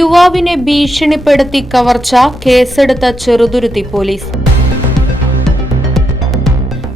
യുവാവിനെ ഭീഷണിപ്പെടുത്തി കവർച്ച കേസെടുത്ത ചെറുതുരുത്തി പോലീസ്.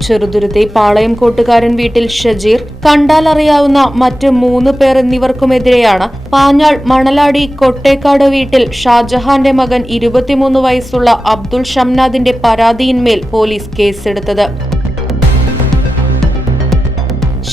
ചെറുതുരുത്തി പാളയം കോട്ടുകാരൻ വീട്ടിൽ ഷജീർ. കണ്ടാലറിയാവുന്ന മറ്റ് മൂന്ന് പേർ എന്നിവർക്കുമെതിരെയാണ് പാഞ്ഞാൾ മണലാടി കൊട്ടേക്കാട് വീട്ടിൽ ഷാജഹാന്റെ മകൻ ഇരുപത്തിമൂന്ന് വയസ്സുള്ള അബ്ദുൾ ഷംനാദിന്റെ പരാതിയിന്മേൽ പോലീസ് കേസെടുത്തത്.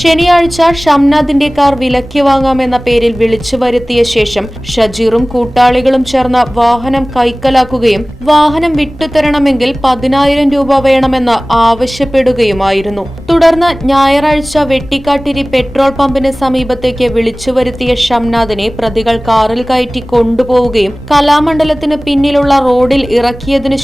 ശനിയാഴ്ച ഷംനാദിന്റെ കാർ വിലക്കി വാങ്ങാമെന്ന പേരിൽ വിളിച്ചു വരുത്തിയ ശേഷം ഷജീറും കൂട്ടാളികളും ചേർന്ന് വാഹനം കൈക്കലാക്കുകയും വാഹനം വിട്ടുതരണമെങ്കിൽ പതിനായിരം രൂപ വേണമെന്ന് ആവശ്യപ്പെടുകയുമായിരുന്നു. തുടർന്ന് ഞായറാഴ്ച വെട്ടിക്കാട്ടിരി പെട്രോൾ പമ്പിന് സമീപത്തേക്ക് വിളിച്ചു വരുത്തിയ ഷംനാഥിനെ പ്രതികൾ കാറിൽ കയറ്റി കൊണ്ടുപോവുകയും കലാമണ്ഡലത്തിന് പിന്നിലുള്ള റോഡിൽ ഇറക്കിയതിനു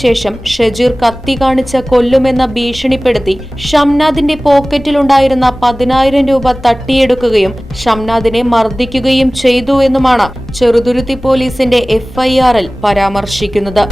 ശേഷം ഷജീർ കത്തി കാണിച്ച് കൊല്ലുമെന്ന ഭീഷണിപ്പെടുത്തി ഷംനാഥിന്റെ പോക്കറ്റിലുണ്ടായിരുന്ന പതിനായിരം രൂപ തട്ടിയെടുക്കുകയും ഷംനാദിനെ മർദ്ദിക്കുകയും ചെയ്തു എന്നുമാണ് ചെറുതുരുത്തി പോലീസിന്റെ എഫ്ഐആറിൽ പരാമർശിക്കുന്നത്.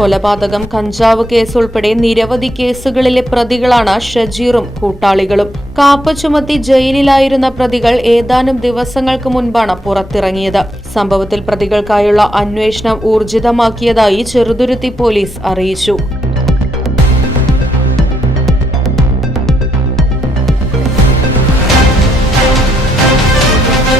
കൊലപാതകം കഞ്ചാവ് കേസ് ഉൾപ്പെടെ നിരവധി കേസുകളിലെ പ്രതികളാണ് ഷജീറും കൂട്ടാളികളും. കാപ്പ ചുമത്തി ജയിലിലായിരുന്ന പ്രതികൾ ഏതാനും ദിവസങ്ങൾക്ക് മുൻപാണ് പുറത്തിറങ്ങിയത്. സംഭവത്തിൽ പ്രതികൾക്കായുള്ള അന്വേഷണം ഊർജിതമാക്കിയതായി ചെറുതുരുത്തി പോലീസ് അറിയിച്ചു.